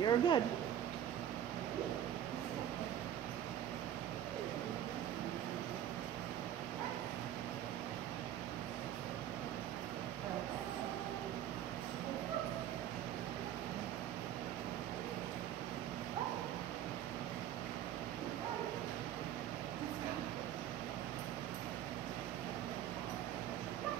You're good.